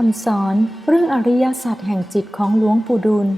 คำสอนเรื่องอริยสัจแห่งจิตของหลวงปู่ดูล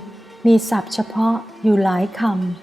มีศัพท์เฉพาะอยู่หลายค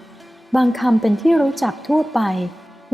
ำ บางคำเป็นที่รู้จักทั่วไป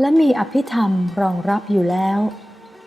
และมีอภิธรรมรองรับอยู่แล้ว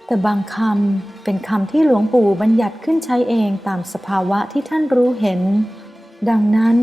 แต่บางคำเป็นคำที่หลวงปู่บัญญัติขึ้นใช้เองตามสภาวะที่ท่านรู้เห็น ดังนั้น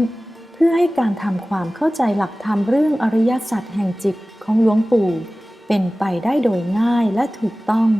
เพื่อให้การทำความเข้าใจหลักธรรมเรื่องอริยสัจแห่งจิตของหลวงปู่ เป็นไปได้โดยง่ายและถูกต้อง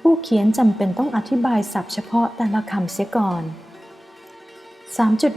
ผู้เขียนจำเป็นต้องอธิบายศัพท์เฉพาะแต่ละคำเสียก่อน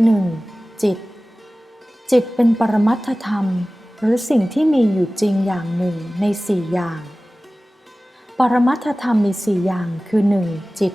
3.1 จิต จิตเป็นปรมัตถธรรม หรือสิ่งที่มีอยู่จริงอย่างหนึ่งในสี่อย่าง ปรมัตถธรรมมีสี่อย่างคือ 1. จิต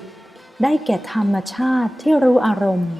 ได้แก่ธรรมชาติที่รู้อารมณ์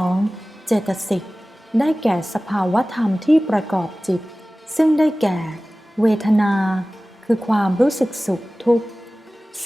2. เจตสิก ได้แก่สภาวธรรมที่ประกอบจิต ซึ่งได้แก่ เวทนา คือความรู้สึกสุขทุกข์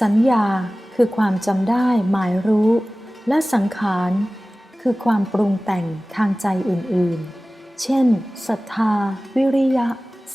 สัญญาคือความจำได้หมายรู้ และสังขารคือความปรุงแต่งทางใจอื่นๆ เช่นศรัทธา วิริยะ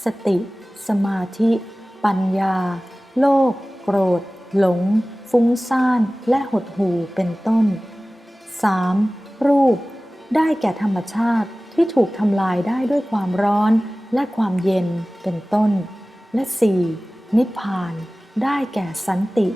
สติ สมาธิ ปัญญา โลภโกรธ หลง ฟุ้งซ่าน และหดหู่เป็นต้น 3. รูป ได้แก่ธรรมชาติที่ถูกทำลายได้ด้วยความร้อนและความเย็นเป็นต้น และ 4. นิพพาน ได้แก่สันติ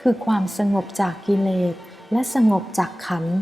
คือความสงบจากกิเลสและสงบจากขันธ์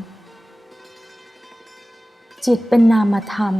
จิตเป็นนามธรรม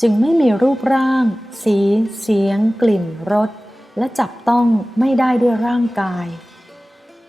จึงไม่มีรูปร่าง สี เสียง กลิ่นรสและจับต้องไม่ได้ด้วยร่างกาย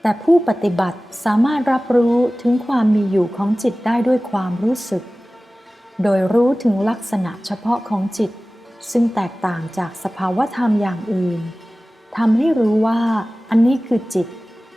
แต่ผู้ปฏิบัติสามารถรับรู้ถึงความมีอยู่ของจิตได้ด้วยความรู้สึก โดยรู้ถึงลักษณะเฉพาะของจิต ซึ่งแตกต่างจากสภาวธรรมอย่างอื่น ทำให้รู้ว่า อันนี้คือจิต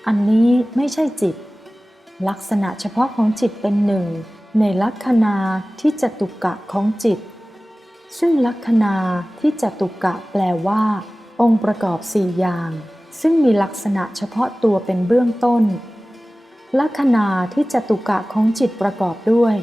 อันนี้ไม่ใช่จิต ลักษณะเฉพาะของจิตเป็นหนึ่ง ในลักษณะที่จตุกะของจิต ซึ่งลักษณะที่จตุกะแปลว่า องค์ประกอบสี่อย่าง ซึ่งมีลักษณะเฉพาะตัวเป็นเบื้องต้น ลักษณะที่จตุกะของจิตประกอบด้วย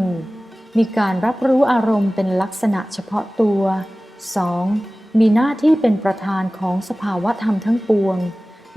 1. มีการรับรู้อารมณ์เป็นลักษณะเฉพาะตัว 2. มีหน้าที่เป็นประธานของสภาวะธรรมทั้งปวง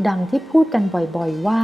ดังที่พูดกันบ่อยๆว่า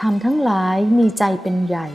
ธรรมทั้งหลายมีใจเป็นใหญ่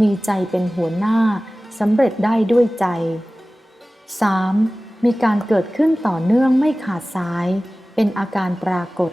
มีใจเป็นหัวหน้าสำเร็จได้ด้วยใจ 3. มีการเกิดขึ้นต่อเนื่องไม่ขาดสาย เป็นอาการปรากฏ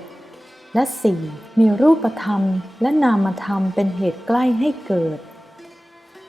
และ 4. มีรูปธรรมและนามธรรมเป็นเหตุใกล้ให้เกิด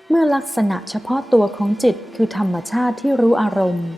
เมื่อลักษณะเฉพาะตัวของจิตคือธรรมชาติที่รู้อารมณ์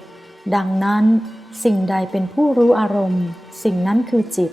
ดังนั้น สิ่งใดเป็นผู้รู้อารมณ์ สิ่งนั้นคือจิต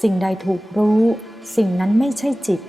สิ่งใดถูกรู้ สิ่งนั้นไม่ใช่จิต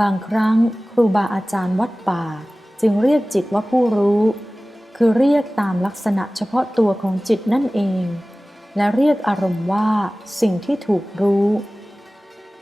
บางครั้งครูบาอาจารย์วัดป่า จึงเรียกจิตว่าผู้รู้ คือเรียกตามลักษณะเฉพาะตัวของจิตนั่นเอง และเรียกอารมณ์ว่าสิ่งที่ถูกรู้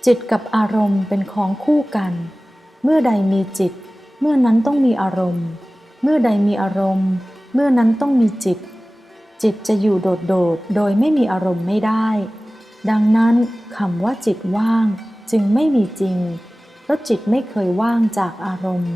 จิตกับอารมณ์เป็นของคู่กัน เมื่อใดมีจิต เมื่อนั้นต้องมีอารมณ์ เมื่อใดมีอารมณ์ เมื่อนั้นต้องมีจิต จิตจะอยู่โดดๆโดยไม่มีอารมณ์ไม่ได้ ดังนั้นคำว่าจิตว่างจึงไม่มีจริง เพราะจิตไม่เคยว่างจากอารมณ์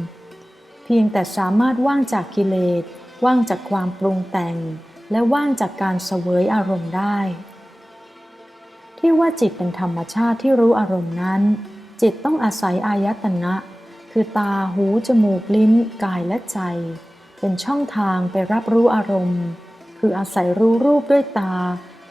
เพียงแต่สามารถว่างจากกิเลส ว่างจากความปรุงแต่ง และว่างจากการเสวยอารมณ์ได้ ที่ว่าจิตเป็นธรรมชาติที่รู้อารมณ์นั้น จิตต้องอาศัยอายตนะ คือตา หู จมูก ลิ้น กายและใจ เป็นช่องทางไปรับรู้อารมณ์ คืออาศัยรู้รูปด้วยตา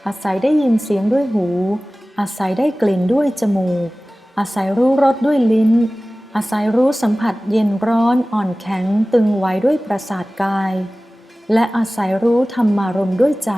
อาศัยได้ยินเสียงด้วยหู อาศัยได้กลิ่นด้วยจมูก อาศัยรู้รสด้วยลิ้น อาศัยรู้สัมผัสเย็นร้อนอ่อนแข็งตึงไว้ด้วยประสาทกาย และอาศัยรู้ธรรมารมด้วยใจ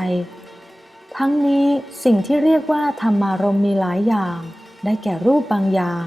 ทั้งนี้สิ่งที่เรียกว่าธรรมารมมีหลายอย่าง ได้แก่รูปบางอย่าง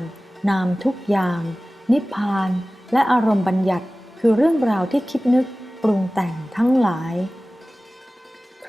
นามทุกอย่าง นิพพาน และอารมณ์บัญญัติคือเรื่องราวที่คิดนึกปรุงแต่งทั้งหลาย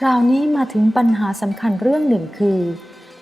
คราวนี้มาถึงปัญหาสำคัญเรื่องหนึ่งคือ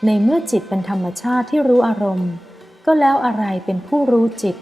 ในเมื่อจิตเป็นธรรมชาติที่รู้อารมณ์ ก็แล้วอะไรเป็นผู้รู้จิต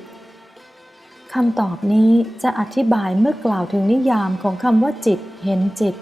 คำตอบนี้จะอธิบายเมื่อกล่าวถึงนิยามของคำว่าจิตเห็นจิต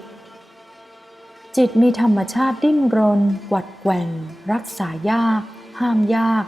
จิตมีธรรมชาติดิ้นรน กวัดแกว่ง รักษายาก ห้ามยาก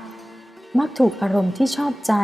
มักถูกอารมณ์ที่ชอบใจ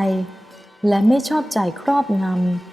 และไม่ชอบใจครอบงำ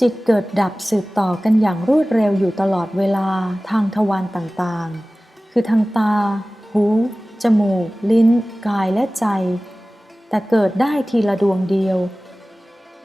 จิตเกิดดับสืบต่อกันอย่างรวดเร็วอยู่ตลอดเวลาทางทวารต่างๆ คือทางตา หู จมูก ลิ้น กายและใจ แต่เกิดได้ทีละดวงเดียว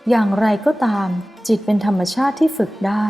อย่างไรก็ตาม จิตเป็นธรรมชาติที่ฝึกได้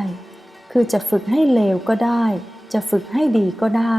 คือจะฝึกให้เลวก็ได้ จะฝึกให้ดีก็ได้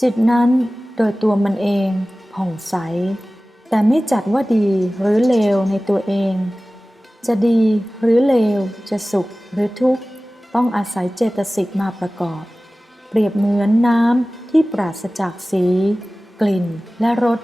จิตนั้นโดยตัวมันเองผ่องใส แต่ไม่จัดว่าดีหรือเลวในตัวเอง จะดีหรือเลว จะสุขหรือทุกข์ ต้องอาศัยเจตสิกมาประกอบ เปรียบเหมือนน้ำที่ปราศจากสี กลิ่นและรส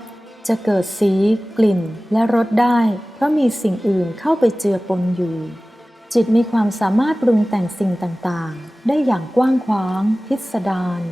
จะเกิดสี กลิ่นและรสได้ เพราะมีสิ่งอื่นเข้าไปเจือปนอยู่ จิตมีความสามารถปรุงแต่งสิ่งต่างๆ ได้อย่างกว้างขวาง พิสดาร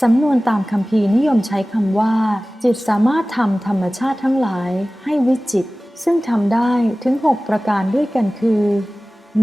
สำนวนตามคำพีนิยมใช้คำว่า จิตสามารถทำธรรมชาติทั้งหลายให้วิจิตร ซึ่งทำได้ถึง 6 ประการด้วยกันคือ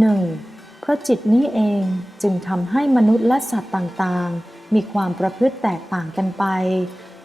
1. เพราะจิตนี้เองจึงทำให้มนุษย์และสัตว์ต่างๆ มีความประพฤติแตกต่างกันไป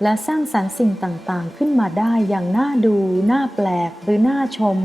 และสร้างสรรค์สิ่งต่างๆ ขึ้นมาได้อย่างน่าดู น่าแปลกหรือน่าชม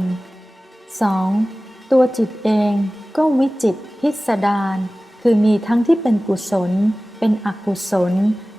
2. ตัวจิตเองก็วิจิตพิสดารคือมีทั้งที่เป็นกุศล เป็นอกุศล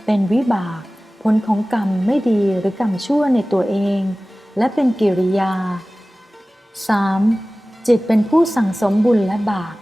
เป็นวิบาก ผลของกรรมไม่ดีหรือกรรมชั่วในตัวเอง และเป็นกิริยา 3. จิตเป็นผู้สั่งสมบุญและบาป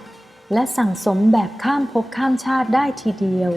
และสั่งสมแบบข้ามภพข้ามชาติได้ทีเดียว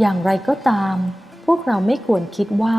อย่างไรก็ตาม พวกเราไม่ควรคิดว่า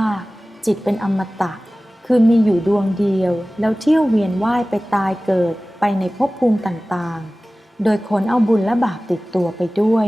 จิตเป็นอมตะ คือมีอยู่ดวงเดียว แล้วเที่ยวเวียนว่ายไปตายเกิดไปในภพภูมิต่างๆ โดยคนเอาบุญและบาปติดตัวไปด้วย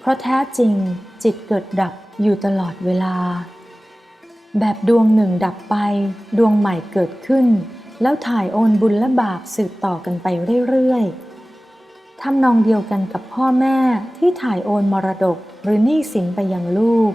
เพราะแท้จริงจิตเกิดดับอยู่ตลอดเวลา แบบดวงหนึ่งดับไป ดวงใหม่เกิดขึ้น แล้วถ่ายโอนบุญและบาปสืบต่อกันไปเรื่อยๆทำนองเดียวกันกับพ่อแม่ที่ถ่ายโอนมรดกหรือหนี้สินไปยังลูก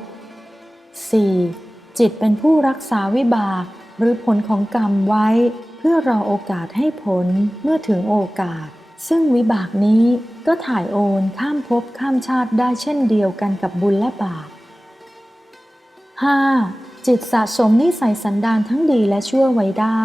4. จิตเป็นผู้รักษาวิบากหรือผลของกรรมไว้ เพื่อรอโอกาสให้ผลเมื่อถึงโอกาส ซึ่งวิบากนี้ก็ถ่ายโอนข้ามภพข้ามชาติได้เช่นเดียวกันกับบุญและบาป 5. จิตสะสมนิสัยสันดานทั้งดีและชั่วไว้ได้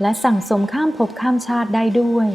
และสั่งสมข้ามภพข้ามชาติได้ด้วย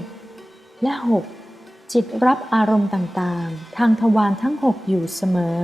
และ 6. จิตรับอารมณ์ต่างๆ ทางทวารทั้ง 6 อยู่เสมอ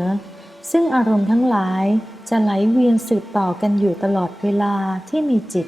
ซึ่งอารมณ์ทั้งหลายจะไหลเวียนสืบต่อกันอยู่ตลอดเวลาที่มีจิต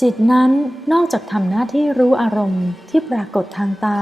จิตนั้นนอกจากทำหน้าที่รู้อารมณ์ที่ปรากฏทางตา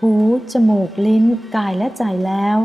หู จมูก ลิ้น กายและใจแล้ว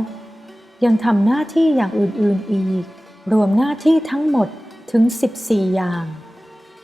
ยังทำหน้าที่อย่างอื่นๆอีก รวมหน้าที่ทั้งหมดถึง 14 อย่าง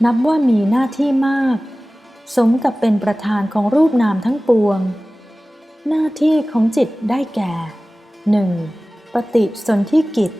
นับว่ามีหน้าที่มาก สมกับเป็นประธานของรูปนามทั้งปวง หน้าที่ของจิตได้แก่ 1. ปฏิสนธิกิจ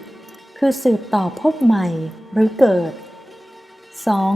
คือสืบต่อพบใหม่หรือเกิด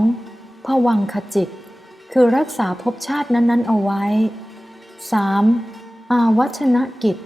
2. ภวังคจิต คือรักษาภพชาตินั้น ๆ เอาไว้ 3. อาวัชนะกิจ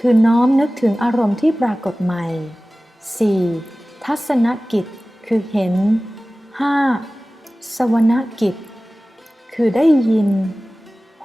คือน้อมนึกถึงอารมณ์ที่ปรากฏใหม่ 4. ทัศนกิจคือเห็น 5. สวนกิจ คือได้ยิน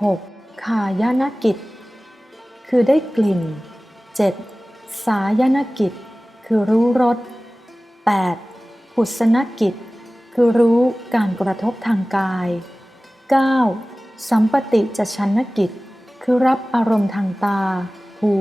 6. ขายานกิจ คือได้กลิ่น 7. สายานกิจ คือรู้รส 8. ผุสนกิจ คือรู้การกระทบทางกาย 9. สัมปติจฉันนกิจ คือรับอารมณ์ทางตา หู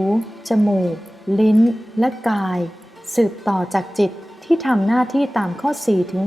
จมูก ลิ้น และกาย สืบต่อจากจิตที่ทำหน้าที่ตามข้อ 4 ถึง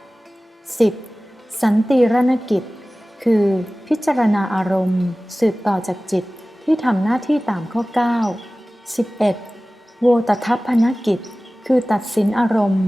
8 10. สันติรณกิจ คือ พิจารณาอารมณ์ สืบต่อจากจิตที่ทำหน้าที่ตามข้อ 9 11. โวตทัพพนกิจ คือตัดสินอารมณ์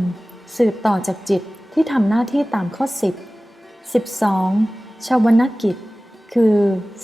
สืบต่อจากจิตที่ทำหน้าที่ตามข้อ 10 12. ชาวนกิจ คือ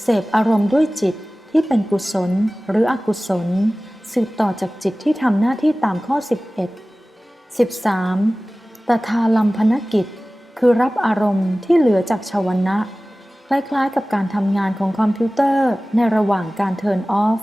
เสพอารมณ์ด้วยจิตที่เป็นกุศลหรืออกุศล สืบต่อจากจิตที่ทำหน้าที่ตามข้อ 11 13. ตถาลัมพนกิจ คือรับอารมณ์ที่เหลือจากชาวนะ คล้ายๆกับการทำงานของคอมพิวเตอร์ในระหว่างการเทิร์นออฟ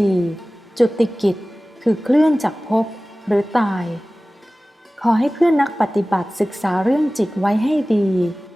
14. จุติกิจ คือเคลื่อนจากภพหรือตาย ขอให้เพื่อนนักปฏิบัติศึกษาเรื่องจิตไว้ให้ดี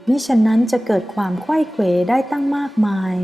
มิฉะนั้นจะเกิดความไข้เขวได้ตั้งมากมาย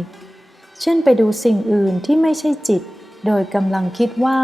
เช่นไปดูสิ่งอื่นที่ไม่ใช่จิต โดยกำลังคิดว่า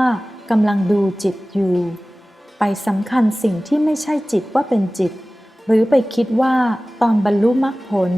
กำลังดูจิตอยู่ ไปสำคัญสิ่งที่ไม่ใช่จิตว่าเป็นจิต หรือไปคิดว่าตอนบรรลุมรรคผล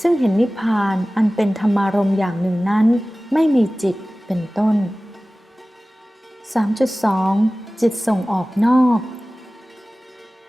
ซึ่งเห็นนิพพานอันเป็นธรรมารมอย่างหนึ่งนั้น ไม่มีจิตเป็นต้น 3.2 จิตส่งออกนอก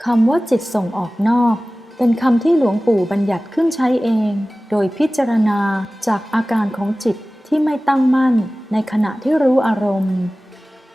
คำว่าจิตส่งออกนอก เป็นคำที่หลวงปู่บัญญัติขึ้นใช้เอง โดยพิจารณาจากอาการของจิตที่ไม่ตั้งมั่น ในขณะที่รู้อารมณ์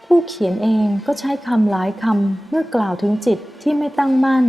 ผู้เขียนเองก็ใช้คำหลายคำเมื่อกล่าวถึงจิตที่ไม่ตั้งมั่น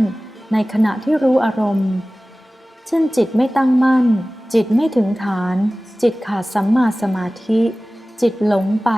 ในขณะที่รู้อารมณ์ เช่นจิตไม่ตั้งมั่น จิตไม่ถึงฐาน จิตขาดสัมมาสมาธิ จิตหลงไป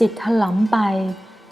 จิตถลำไป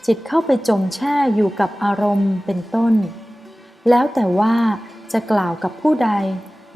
จิตเข้าไปจมแช่อยู่กับอารมณ์เป็นต้น แล้วแต่ว่าจะกล่าวกับผู้ใด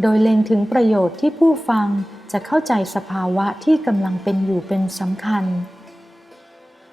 โดยเล็งถึงประโยชน์ที่ผู้ฟัง จะเข้าใจสภาวะที่กำลังเป็นอยู่เป็นสำคัญ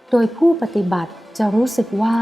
โดยผู้ปฏิบัติจะรู้สึกว่า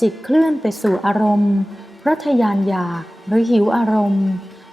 จิตเคลื่อนไปสู่อารมณ์เพราะทยานอยากหรือหิวอารมณ์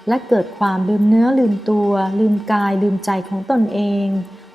และเกิดความลืมเนื้อลืมตัว ลืมกายลืมใจของตนเอง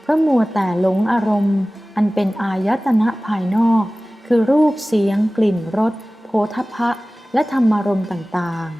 เพราะมัวแต่หลงอารมณ์ อันเป็นอายตนะภายนอก คือรูปเสียง กลิ่นรสโพธพะ และธรรมารมณ์ต่าง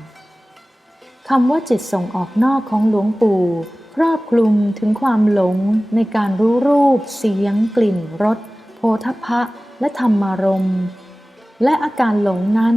ๆคำว่าจิตส่งออกนอกของหลวงปู่ ครอบคลุมถึงความหลงในการรู้รูป เสียง กลิ่นรสโพธพะ และธรรมารมณ์ และอาการหลงนั้น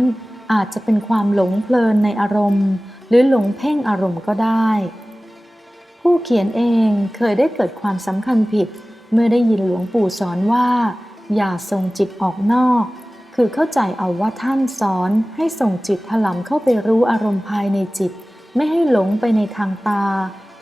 อาจจะเป็นความหลงเพลินในอารมณ์ หรือหลงเพ่งอารมณ์ก็ได้ ผู้เขียนเองเคยได้เกิดความสำคัญผิด เมื่อได้ยินหลวงปู่สอนว่า อย่าส่งจิตออกนอก คือเข้าใจเอาว่าท่านสอนให้ส่งจิตถลำเข้าไปรู้อารมณ์ภายในจิต ไม่ให้หลงไปในทางตา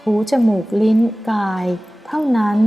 หูจมูกลิ้นกาย เท่านั้น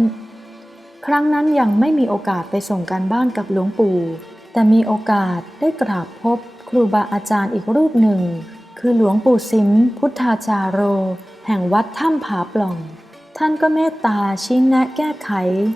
ครั้งนั้นยังไม่มีโอกาสไปส่งการบ้านกับหลวงปู่ แต่มีโอกาสได้กราบพบครูบาอาจารย์อีกรูปหนึ่ง คือหลวงปู่สิมพุทธาจารโร แห่งวัดถ้ำผาปล่อง ท่านก็เมตตาชี้แนะแก้ไข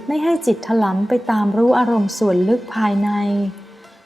ไม่ให้จิตถลำไปตามรู้อารมณ์ส่วนลึกภายใน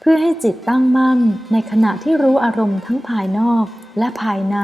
เพื่อให้จิตตั้งมั่นในขณะที่รู้อารมณ์ทั้งภายนอกและภายใน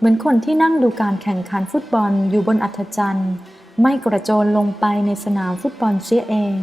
เหมือนคนที่นั่งดูการแข่งขันฟุตบอลอยู่บนอัธจันทร์ ไม่กระโจนลงไปในสนามฟุตบอลเสียเอง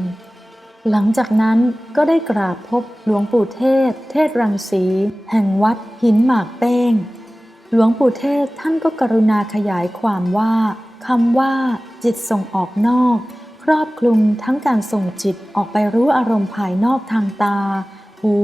หลังจากนั้นก็ได้กราบพบหลวงปู่เทศ เทศรังสี แห่งวัดหินหมากเป้ง หลวงปู่เทศท่านก็กรุณาขยายความว่าคำว่า จิตส่งออกนอก ครอบคลุมทั้งการส่งจิตออกไปรู้อารมณ์ภายนอกทางตา หู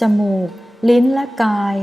จมูก ลิ้นและกาย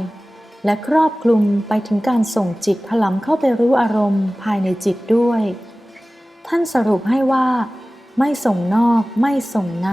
และครอบคลุมไปถึงการส่งจิตถลำเข้าไปรู้อารมณ์ภายในจิตด้วย ท่านสรุปให้ว่า ไม่ส่งนอกไม่ส่งใน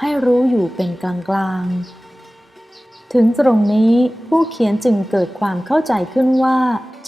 ให้รู้อยู่เป็นกลางกลางถึงตรงนี้ผู้เขียนจึงเกิดความเข้าใจขึ้นว่า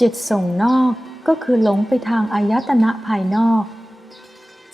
จิตส่งนอกก็คือหลงไปทางอายตนะภายนอก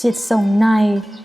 จิตส่งใน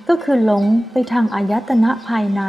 ก็คือหลงไปทางอายตนะภายใน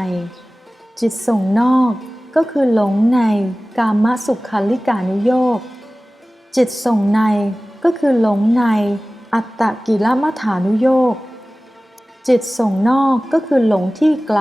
จิตส่งนอก ก็คือหลงในกามสุขาลิกานุโยกจิตส่งในก็คือหลงในอัตตกิลมัฐานุโยกจิตส่งนอกก็คือหลงที่ไกล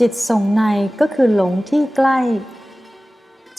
จิตส่งในก็คือหลงที่ใกล้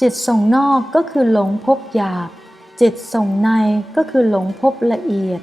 จิตส่งนอกก็คือหลงพบหยาบ จิตส่งในก็คือหลงพบละเอียด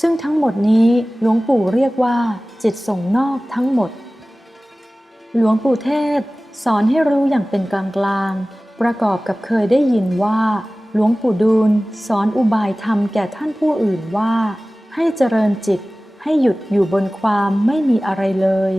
ซึ่งทั้งหมดนี้หลวงปู่เรียกว่า จิตส่งนอกทั้งหมด หลวงปู่เทศ สอนให้รู้อย่างเป็นกลางกลางประกอบกับเคยได้ยินว่า หลวงปู่ดูลสอนอุบายธรรมแก่ท่านผู้อื่นว่า ให้เจริญจิตให้หยุดอยู่บนความไม่มีอะไรเลย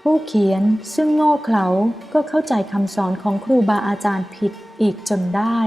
ผู้เขียนซึ่งโง่เขลาก็เข้าใจคำสอนของครูบาอาจารย์ผิดอีกจนได้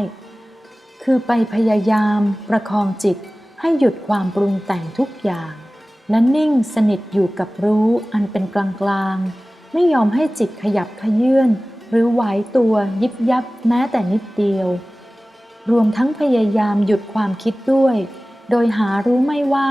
คือไปพยายามประคองจิตให้หยุดความปรุงแต่งทุกอย่าง และนิ่งสนิทอยู่กับรู้อันเป็นกลางกลางๆ ไม่ยอมให้จิตขยับขยื่นหรือไหวตัวยิบยับแม้แต่นิดเดียว รวมทั้งพยายามหยุดความคิดด้วย โดยหารู้ไม่ว่า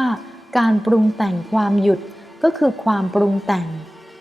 การปรุงแต่งความหยุดก็คือความปรุงแต่ง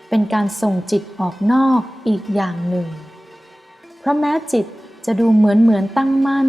เป็นการส่งจิตออกนอกอีกอย่างหนึ่ง เพราะแม้จิตจะดูเหมือนเหมือนตั้งมั่น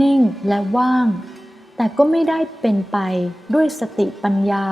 นิ่งและว่าง แต่ก็ไม่ได้เป็นไปด้วยสติปัญญา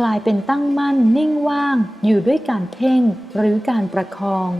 กลายเป็นตั้งมั่นนิ่งว่างอยู่ด้วยการเพ่งหรือการประคอง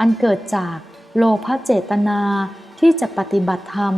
อันเกิดจากโลภเจตนาที่จะปฏิบัติธรรม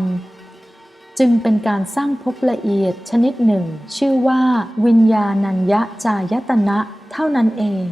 จึงเป็นการสร้างภพละเอียดชนิดหนึ่ง ชื่อว่าวิญญาณัญญะจายตนะเท่านั้นเอง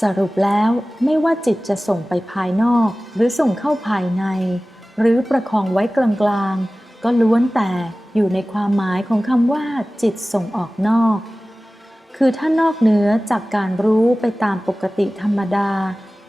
สรุปแล้วไม่ว่าจิตจะส่งไปภายนอก หรือส่งเข้าภายใน หรือประคองไว้กลางๆ ก็ล้วนแต่อยู่ในความหมายของคำว่าจิตส่งออกนอก คือถ้านอกเหนือจากการรู้ไปตามปกติธรรมดา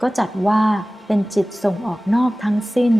ก็จัดว่าเป็นจิตส่งออกนอกทั้งสิ้น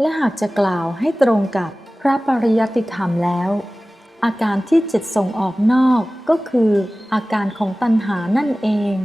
และหากจะกล่าวให้ตรงกับพระปริยัติธรรมแล้ว อาการที่จิตส่งออกนอกก็คืออาการของตัณหานั่นเอง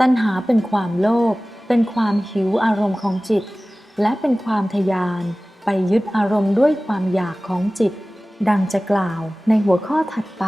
ตัณหาเป็นความโลภเป็นความหิวอารมณ์ของจิต และเป็นความทยานไปยึดอารมณ์ด้วยความอยากของจิต ดังจะกล่าวในหัวข้อถัดไป